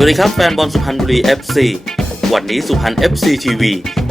สวัสดีครับแฟนบอลสุพรรณบุรี FC วันนี้สุพรรณ FC TV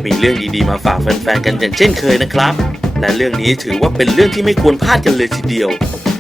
มีเรื่องดีๆมาฝากแฟนๆกันอย่างเช่นเคยนะครับ และเรื่องนี้ถือว่าเป็นเรื่องที่ไม่ควรพลาดกันเลยทีเดียว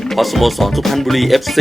เพราะสโมสรสุพรรณบุรี FC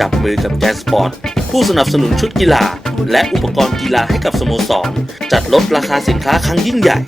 จับมือกับแกสปอร์ตผู้สนับสนุนชุดกีฬา และอุปกรณ์กีฬาให้กับสโมสร จัดลดราคาสินค้าครั้งยิ่งใหญ่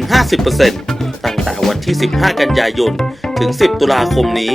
30-50%ตั้งแต่วันที่ 15 กันยายน ถึง 10 ตุลาคมนี้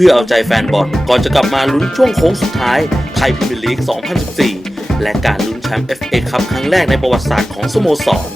พื่อเอาใจแฟนบอลก่อนจะกลับมาลุ้นช่วงโค้งสุดท้ายไทยพรีเมียร์ลีก 2014 และการลุ้นแชมป์ FA คัพครั้งแรกในประวัติศาสตร์ของสโมสร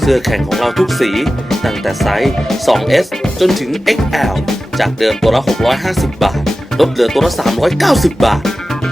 เสื้อแข่งของเราทุกสี ตั้งแต่ไซส์ 2S จนถึง XL จากเดิมตัวละ 650 บาท ลดเหลือตัวละ 390 บาท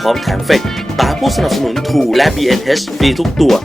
พร้อมแถมเฟกตาผู้สนับสนุน True และ BNH ฟรีทุกตัว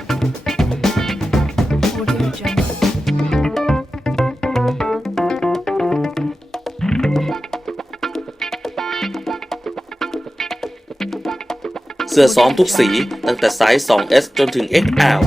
เสื้อซ้อมทุกสีตั้งแต่ไซส์ 2S จนถึง XL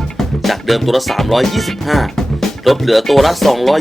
จากเดิมตัวละ 325 ลดเหลือตัวละ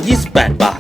228 บาท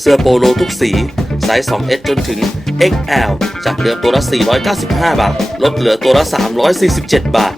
เสื้อโปโลทุกสี ไซส์ 2S จนถึง XL จากเดิมตัวละ 495 บาท ลดเหลือตัวละ 347 บาท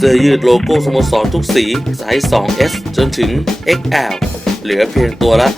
เสื้อยืดโลโก้สโมสรทุกสีไซส์ 2S จนถึง XL เหลือเพียงตัวละ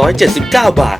179 บาท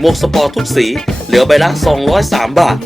หมวกสปอร์ตทุกสีเหลือใบละ 203 บาท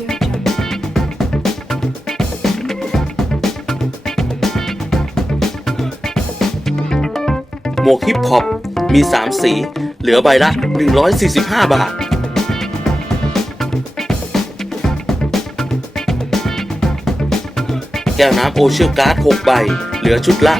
หมวกฮิปฮอปมี 3 สี เหลือใบละ 145 บาท แก้วน้ำโอเชียลการ์ด 6 ใบ เหลือชุดละ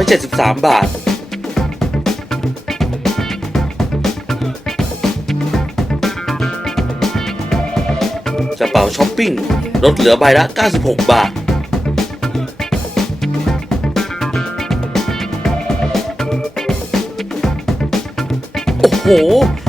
173 บาท กระเป๋าช้อปปิ้งลดเหลือใบละ 96 บาท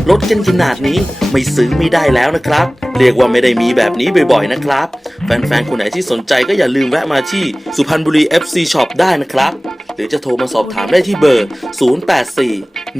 ลดกันขนาดนี้ไม่ซื้อไม่ได้แล้วนะครับ เรียกว่าไม่ได้มีแบบนี้บ่อยๆนะครับ แฟนๆ คนไหนที่สนใจก็อย่าลืมแวะมาที่สุพรรณบุรี FC Shop ได้นะครับ หรือจะโทรมาสอบถามได้ที่เบอร์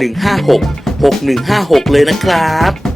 084 156 6156 เลยนะครับ